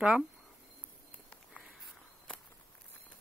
храм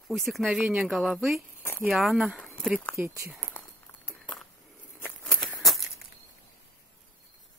усекновения головы Иоанна Предтечи.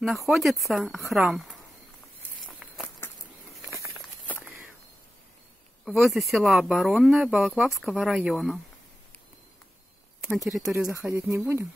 Находится храм возле села Оборонное Балаклавского района. На территорию заходить не будем.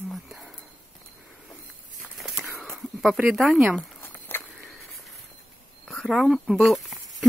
Вот. По преданиям, храм был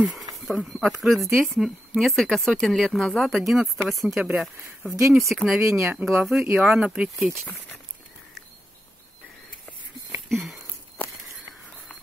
открыт здесь несколько сотен лет назад, 11 сентября, в день усекновения главы Иоанна Предтечи.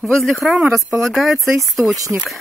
Возле храма располагается источник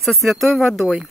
со святой водой.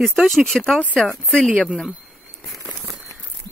Источник считался целебным.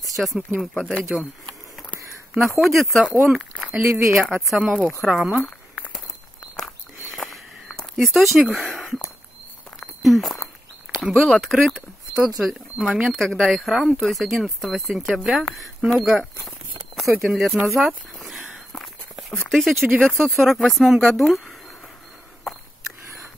Сейчас мы к нему подойдем. Находится он левее от самого храма. Источник был открыт в тот же момент, когда и храм, то есть 11 сентября, много сотен лет назад. В 1948 году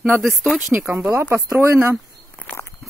над источником была построена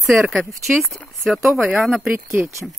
церковь в честь святого Иоанна Предтечи.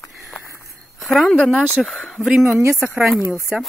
Храм до наших времен не сохранился.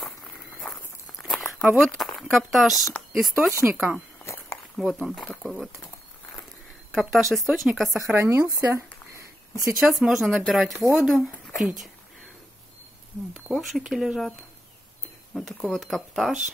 А вот каптаж источника, вот он такой вот, Каптаж источника сохранился. Сейчас можно набирать воду, пить. Вот ковшики лежат. Вот такой вот каптаж.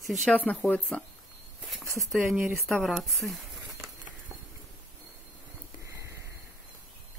Сейчас находится в состоянии реставрации.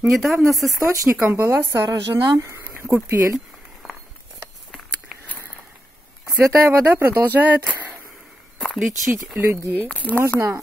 Недавно с источником была сооружена купель. Святая вода продолжает лечить людей. Можно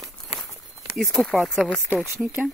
искупаться в источнике.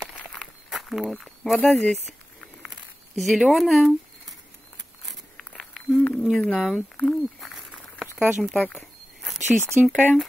Вот. Вода здесь зеленая. Ну, не знаю, ну, скажем так, чистенькая.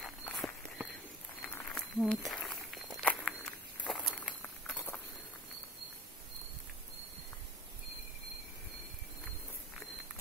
Вот.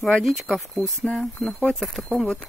Водичка вкусная. Находится в таком вот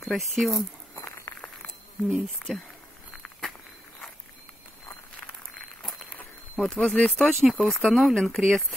красивом месте. Вот возле источника установлен крест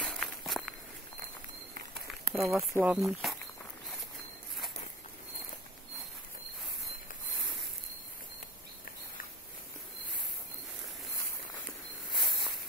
православный.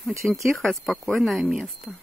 Очень тихое, спокойное место.